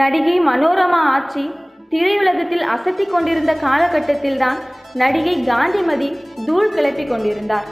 நடிகை மனோரமா ஆட்சி திரையுலகத்தில் அசத்தி கொண்டிருந்த காலகட்டத்தில்தான் நடிகை காந்திமதி தூள் கிளப்பி கொண்டிருந்தார்.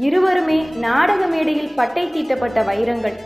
இருவருமே நாடக மேடையில் பட்டை தீட்டப்பட்ட வைரங்கள்.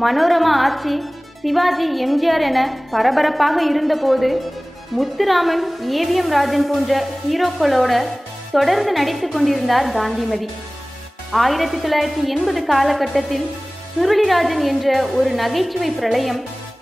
மனோரமா ஆட்சி சிவாஜி எம்ஜிஆர் என பரபரப்பாக இருந்தபோது முத்துராமன் ஏவிஎம் ராஜன் போன்ற ஹீரோக்களோட தொடர்ந்து நடித்து கொண்டிருந்தார் காந்திமதி. ஆயிரத்தி தொள்ளாயிரத்தி எண்பது காலகட்டத்தில் சுருளிராஜன் என்ற ஒரு நகைச்சுவை பிரளயம்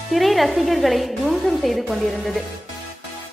திரை ரசிகர்களை தும்சம் செய்து கொண்டிருந்தது.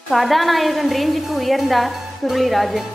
கதாநாயகன் ரேஞ்சுக்கு உயர்ந்தார் சுருளிராஜன்.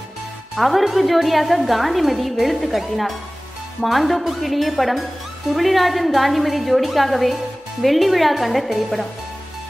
அவருக்கு ஜோடியாக காந்திமதி வெளுத்து கட்டினார். மாந்தோப்பு கிளியே படம் சுருளிராஜன் காந்திமதி ஜோடிக்காகவே வெள்ளி விழா கண்ட திரைப்படம்.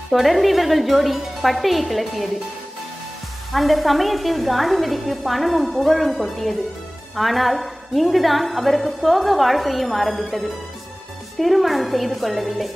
தொடர்ந்து இவர்கள் ஜோடி பட்டையை கிளப்பியது. அந்த சமயத்தில் காந்திமதிக்கு பணமும் புகழும் கொட்டியது. ஆனால் இங்குதான் அவருக்கு சோக வாழ்க்கையும் ஆரம்பித்தது. திருமணம் செய்து கொள்ளவில்லை.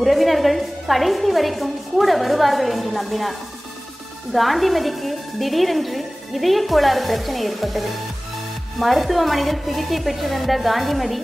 உறவினர்கள் கடைசி வரைக்கும் கூட வருவார்கள் என்று நம்பினார். காந்திமதிக்கு திடீரென்று இதய கோளாறு பிரச்சனை ஏற்பட்டது. மருத்துவமனையில் சிகிச்சை பெற்று வந்த காந்திமதி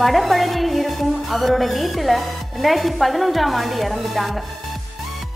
வடபழனியில் இருக்கும் அவரோட வீட்டில் ரெண்டாயிரத்தி பதினொன்றாம் ஆண்டு இறந்துட்டாங்க.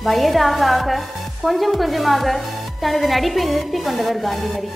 வயதாக ஆக கொஞ்சம் கொஞ்சமாக தனது நடிப்பை நிறுத்தி கொண்டவர் காந்திமதி.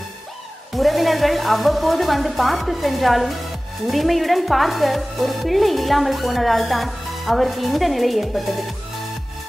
உறவினர்கள் அவ்வப்போது வந்து பார்த்து சென்றாலும் உரிமையுடன் பார்க்க ஒரு பிள்ளை இல்லாமல் போனதால் தான் அவருக்கு இந்த நிலை ஏற்பட்டது.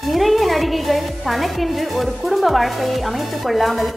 நிறைய நடிகைகள் தனக்கென்று ஒரு குடும்ப வாழ்க்கையை அமைத்து கொள்ளாமல்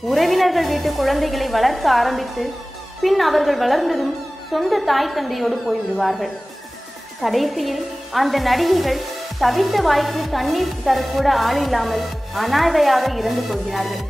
உறவினர்கள் வீட்டு குழந்தைகளை வளர்க்க ஆரம்பித்து பின் அவர்கள் வளர்ந்ததும் சொந்த தாய் தந்தையோடு போய்விடுவார்கள். கடைசியில் அந்த நடிகைகள் தவித்த வாய்க்கு தண்ணீர் தரக்கூட ஆள் இல்லாமல் அனாதையாக இறந்து போகிறார்கள்.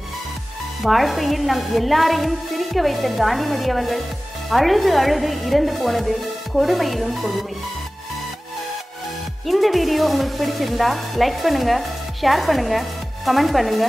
வாழ்க்கையில் நம் எல்லாரையும் சிரிக்க வைத்த காந்திமதி அவர்கள் அழுது அழுது இறந்து போனது கொடுமையிலும் கொடுமை. இந்த வீடியோ உங்களுக்கு பிடிச்சிருந்தா லைக் பண்ணுங்க ஷேர் பண்ணுங்க கமெண்ட் பண்ணுங்க.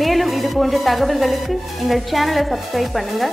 மேலும் இது போன்ற தகவல்களுக்கு எங்கள் சேனலை சப்ஸ்கிரைப் பண்ணுங்க.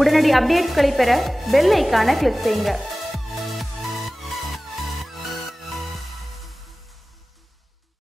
உடனடி அப்டேட்ஸ்களை பெற பெல் ஐக்கானை கிளிக் செய்யுங்க.